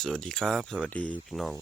สวัสดีครับ สวัสดีพี่น้อง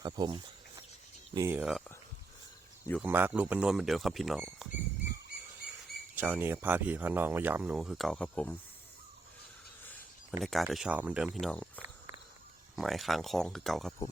ครับผม นี่ออยู่กับมาร์ครูปนวลเหมือนเดิมครับพี่น้องเจ้านี่พาพี่พาน้องมาย้ำหนูคือเก่าครับผมบรรยากาศเช้าเหมือนเดิมพี่น้องหมายค้างคลองคือเก่าครับผม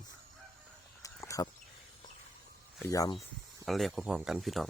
ครับพยายามอันเรียกพร้อมๆกันพี่น้อง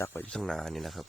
ดักไว้ที่ข้างนานี่นะครับ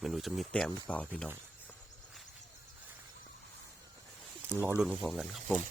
ไม่รู้จะมีแต้มหรือเปล่าพี่น้อง รอลุ้นพร้อมกันครับผม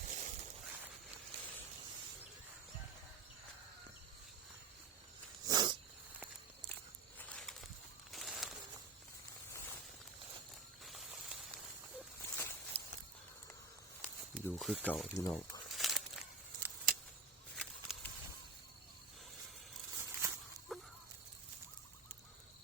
อยู่คือเก่าพี่น้อง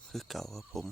คือเก่าครับผม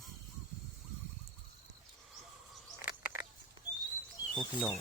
พวกพี่น้อง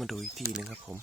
มาดูอีกทีหนึงครับผม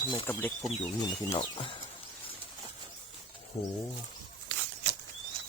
ทำไมกับเล็กผมอยู่นี่นะพี่น้องโห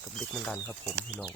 กับเล็กมันดันครับผมพี่น้อง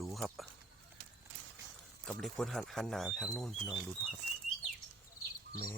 ดูครับ กับเล็กคนหันหันหนาทางโน้นพี่น้องดูครับ แม้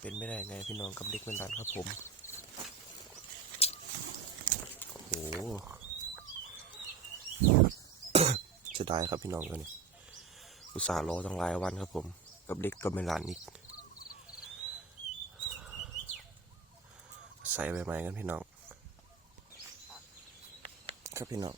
เป็นไม่ได้ไงพี่น้องกับเล็กมันดันครับผมโห จะได้ครับพี่น้องกันนี่อุตส่าห์รอตั้งหลายวันครับผม กับเด็กก็ไม่หลานอีกใส่ใบไม้กันพี่น้อง ครับพี่น้อง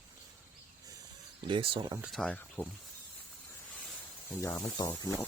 เด็กสองอันสุดท้ายครับผมยามันต่อพี่น้อง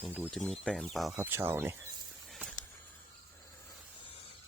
ยังดูจะมีแป้มเปล่าครับชาวนี่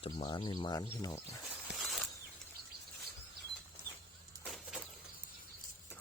จะมานนี่มานพี่น้อง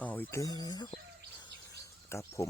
เอาอีกแล้วกับผม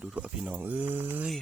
ดูตัวพี่น้องเอ้ย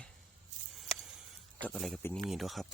จักอะไรก็เป็นอย่างนี้ด้วยครับ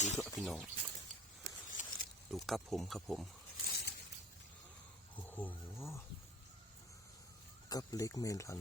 ดูตัวพี่น้อง ดูกับผมครับผม โอ้โหกับเล็กเมลัน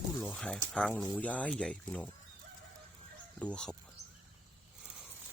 โอ้โหรอหายหางหนูย้ายใหญ่พี่น้อง ดูครับ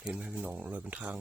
เห็นไหมพี่น้องเลยเป็นทาง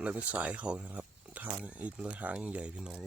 เลยเป็นสายเขานะครับ ทางอีกเลยหางใหญ่พี่น้อง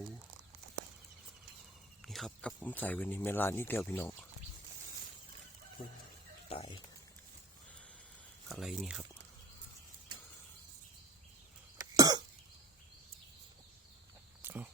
นี่ครับกับผมใส่ไว้นี่เมลานนี่เดียวพี่น้องตายอะไรนี่ครับ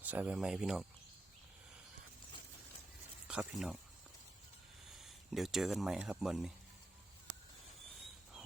ใส่ไปไหมพี่น้อง ครับพี่น้อง เดี๋ยวเจอกันใหม่ครับบนนี้โห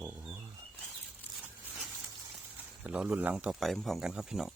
เดี๋ยวรอรุ่นหลังต่อไปพร้อมกันครับพี่น้อง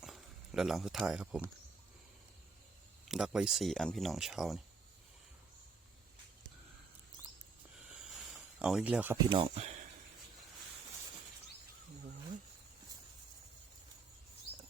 แล้วหลังสุดท้ายครับผม ดักไว้สี่อันพี่น้องเช้านี่เอาอีกแล้วครับพี่น้อง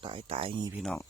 ตายตายงี้พี่น้อง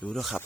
ดูด้วยครับ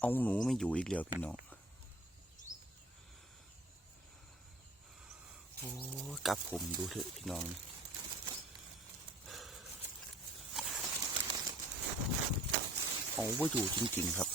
เอาหนูไม่อยู่อีกแล้วพี่น้อง โอ้กับผมดูเถอะพี่น้องเอาไว่าอยู่จริงๆครับ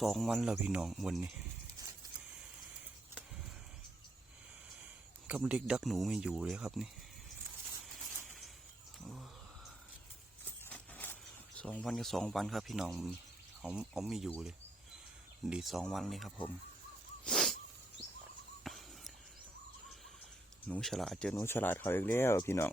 สองวันแล้วพี่น้องวันนี้กับเด็กดักหนูไม่อยู่เลยครับนี่สองวันกับสองวันครับพี่น้องมื้อนี้เอาเอาไม่อยู่เลย ดีสองวันเลยครับผม หนูฉลาดเจอหนูฉลาดเขาอีกแล้วพี่น้อง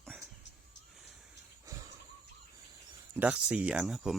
ดักสี่อันครับผม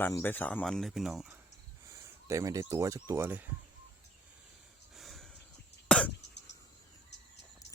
ลั่นไปสามอันเลยพี่น้อง แต่ไม่ได้ตัวจักตัวเลย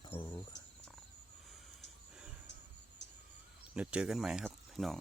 โอ้เดี๋ยวเจอกันใหม่ครับพี่น้อง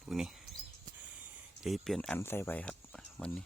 พวกนี้เดี๋ยวเปลี่ยนอันใส่ไปครับ วันนี้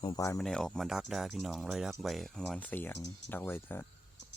หมู่บ้านไม่ได้ออกมาดักได้พี่น้องเลยดักไว้ประมาณสี่อันดักไว้จะ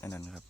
อันนั้นครับ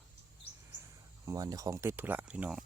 หมู่บ้านจะของติดธุระพี่น้อง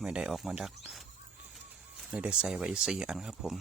ไม่ได้ออกมาดักเลยได้ใส่ไว้สี่อันครับผม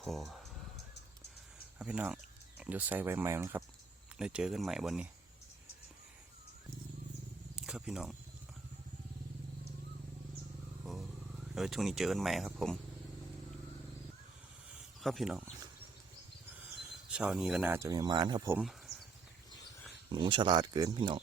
โหครับพี่น้องเดี๋ยวใส่ไว้ใหม่นะครับได้เจอกันใหม่บนนี้ ครับพี่น้องโอ้เดี๋ยวช่วงนี้เจอกันใหม่ครับผม ครับพี่น้องเช้านี้ก็น่าจะมีหมานครับผม หนูฉลาดเกินพี่น้อง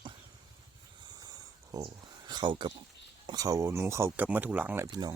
โอ้เขากับเขาหนูเขากับมาทุกหลังแหละพี่น้อง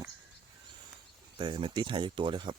แต่ไม่ติดหายจากตัวเลยครับ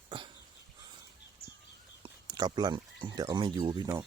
กลับหลันเดี๋ยวเอาไม่อยู่พี่น้อง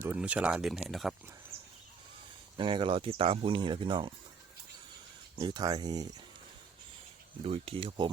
โดนหนุฉลาดเล่นให้นะครับ ยังไงก็รอที่ตามผู้นี้แหละพี่น้องนี่ถ่ายให้ดูอีกทีครับผม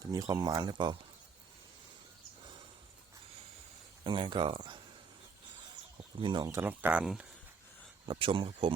จะมีความหมานหรือเปล่า ยังไงก็ขอบคุณพี่น้องสำหรับการรับชมครับผม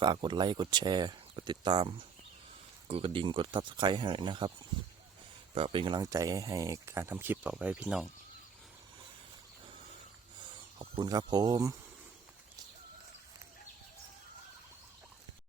ฝากกดไลค์ กดแชร์ กดติดตาม กดกระดิ่ง กดทับสไครต์ให้หน่อยนะครับเพื่อเป็นกำลังใจให้การทำคลิปต่อไปพี่น้อง ขอบคุณครับผม